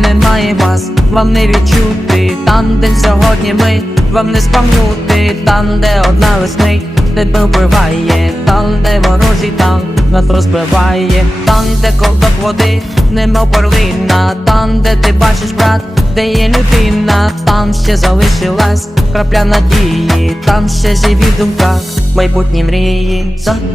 немає вас, вам не відчути, там, де сьогодні ми, вам не спам'нути, там, де одна весни тебе вбиває, там, де ворожий танк нас розбиває, там, де ковток води, нема перлина, там, де ти бачиш брат, де є людина, там ще залишилась крапля надії, там ще живі в думках, майбутні мрії, за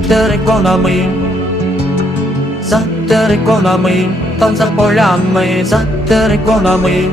териконами за териконами, там за полями, за териконами,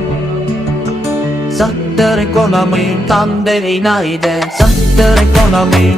за териконами, там де війна йде, за териконами,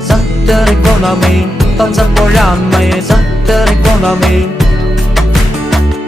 за териконами, там за полями, за териконами,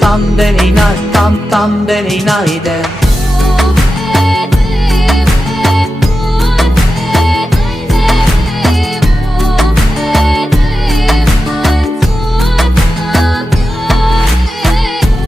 там де війна, там, там де війна йде.